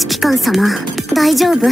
指揮官様大丈夫？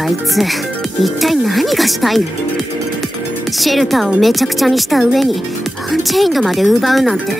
あいつ一体何がしたいの？シェルターをめちゃくちゃにした上にアンチェインドまで奪うなんて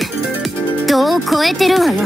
度を超えてるわよ。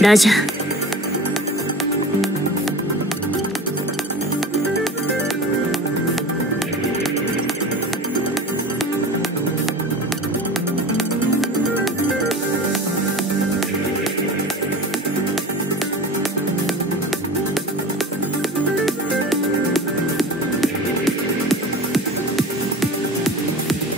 ラジャー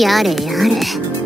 やれやれ。